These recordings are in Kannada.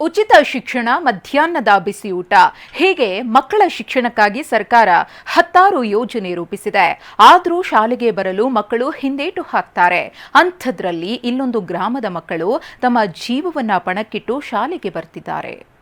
ಉಚಿತ ಶಿಕ್ಷಣ, ಮಧ್ಯಾಹ್ನದ ಬಿಸಿಯೂಟ. ಹೀಗೆ ಮಕ್ಕಳ ಶಿಕ್ಷಣಕ್ಕಾಗಿ ಸರ್ಕಾರ ಹತ್ತಾರು ಯೋಜನೆ ರೂಪಿಸಿದೆ. ಆದರೂ ಶಾಲೆಗೆ ಬರಲು ಮಕ್ಕಳು ಹಿಂದೇಟು ಹಾಕ್ತಾರೆ. ಅಂಥದ್ರಲ್ಲಿ ಇಲ್ಲೊಂದು ಗ್ರಾಮದ ಮಕ್ಕಳು ತಮ್ಮ ಜೀವವನ್ನ ಪಣಕ್ಕಿಟ್ಟು ಶಾಲೆಗೆ ಬರ್ತಿದ್ದಾರೆ.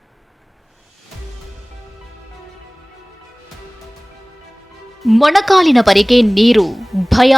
ಮೊಣಕಾಲಿನವರೆಗೆ ನೀರು, ಭಯ,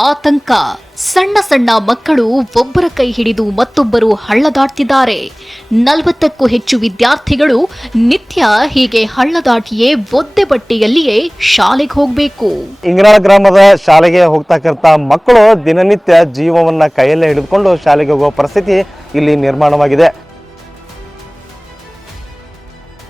ಆತಂಕ. ಸಣ್ಣ ಸಣ್ಣ ಮಕ್ಕಳು ಒಬ್ಬರ ಕೈ ಹಿಡಿದು ಮತ್ತೊಬ್ಬರು ಹಳ್ಳದಾಡ್ತಿದ್ದಾರೆ ನಲವತ್ತಕ್ಕೂ ಹೆಚ್ಚು ವಿದ್ಯಾರ್ಥಿಗಳು ನಿತ್ಯ ಹೀಗೆ ಹಳ್ಳದಾಟಿಯೇ ಒದ್ದೆ ಬಟ್ಟೆಯಲ್ಲಿಯೇ ಶಾಲೆಗೆ ಹೋಗಬೇಕು. ಇಂಗ್ರಾಳ ಗ್ರಾಮದ ಶಾಲೆಗೆ ಹೋಗ್ತಕ್ಕಂಥ ಮಕ್ಕಳು ದಿನನಿತ್ಯ ಜೀವವನ್ನ ಕೈಯಲ್ಲೇ ಹಿಡಿದುಕೊಂಡು ಶಾಲೆಗೆ ಹೋಗುವ ಪರಿಸ್ಥಿತಿ ಇಲ್ಲಿ ನಿರ್ಮಾಣವಾಗಿದೆ.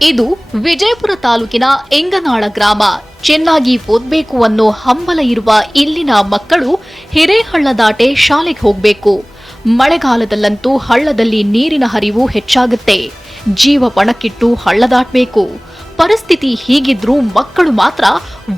ಇದು ವಿಜಯಪುರ ತಾಲೂಕಿನ ಎಂಗನಾಳ ಗ್ರಾಮ. ಚೆನ್ನಾಗಿ ಓದ್ಬೇಕು ಅನ್ನೋ ಹಂಬಲ ಇರುವ ಇಲ್ಲಿನ ಮಕ್ಕಳು ಹಿರೇಹಳ್ಳ ದಾಟೆ ಶಾಲೆಗೆ ಹೋಗಬೇಕು. ಮಳೆಗಾಲದಲ್ಲಂತೂ ಹಳ್ಳದಲ್ಲಿ ನೀರಿನ ಹರಿವು ಹೆಚ್ಚಾಗುತ್ತೆ. ಜೀವ ಪಣಕ್ಕಿಟ್ಟು ಹಳ್ಳ ದಾಟಬೇಕು. ಪರಿಸ್ಥಿತಿ ಹೀಗಿದ್ರೂ ಮಕ್ಕಳು ಮಾತ್ರ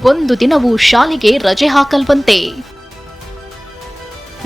ಒಂದು ದಿನವೂ ಶಾಲೆಗೆ ರಜೆ ಹಾಕಲ್ವಂತೆ.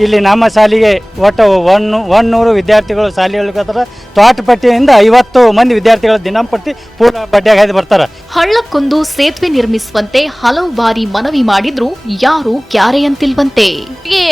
ಇಲ್ಲಿ ನಮ್ಮ ಶಾಲೆಗೆ ಒಟ್ಟು ಒನ್ ಒನ್ನೂರು ವಿದ್ಯಾರ್ಥಿಗಳು ಶಾಲೆ ಹೇಳ್ಕೊತಾರೆ ತೋಟಪಟ್ಟಿಯಿಂದ ಐವತ್ತು ಮಂದಿ ವಿದ್ಯಾರ್ಥಿಗಳು ದಿನಂಪ್ರತಿ ಪೂರ್ಣ ಬಡ್ಡಿಯಾಗಿ ಹಾಯ್ದು ಬರ್ತಾರೆ. ಹಳ್ಳಕ್ಕೊಂದು ಸೇತುವೆ ನಿರ್ಮಿಸುವಂತೆ ಹಲವು ಬಾರಿ ಮನವಿ ಮಾಡಿದ್ರು ಯಾರು ಕ್ಯಾರೆ ಅಂತಿಲ್ವಂತೆ.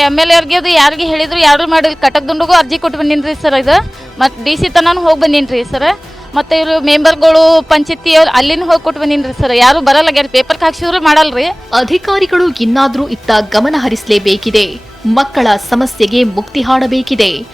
ಎಂ ಎಲ್ ಎರ್ಗೆ ಅದು ಯಾರಿಗೆ ಹೇಳಿದ್ರು ಯಾರು ಮಾಡಿಲ್ಲ ಕಟಕ್ ದುಂಡಗೂ ಅರ್ಜಿ ಕೊಟ್ಟು ಬಂದಿನ್ರಿ ಸರ್ ಇದು. ಮತ್ತು ಡಿ ಸಿ ತನೂ ಹೋಗಿ ಬಂದಿನ್ರಿ ರೀ ಸರ್. ಮತ್ತು ಇವರು ಮೆಂಬರ್ಗಳು ಪಂಚಾಯತಿ ಅವ್ರು ಅಲ್ಲಿನೂ ಹೋಗಿ ಕೊಟ್ಟು ಬಂದಿನ್ರಿ ಸರ್. ಯಾರು ಬರಲ್ಲ ಪೇಪರ್ ಹಾಕ್ಸಿದ್ರು ಮಾಡಲ್ರಿ. ಅಧಿಕಾರಿಗಳು ಇನ್ನಾದ್ರೂ ಇತ್ತ ಗಮನ ಹರಿಸಲೇಬೇಕಿದೆ. ಮಕ್ಕಳ ಸಮಸ್ಯೆಗೆ ಮುಕ್ತಿ ಹಾಡಬೇಕಿದೆ.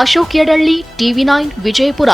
Ashok Yadalli TV nine Vijayapura.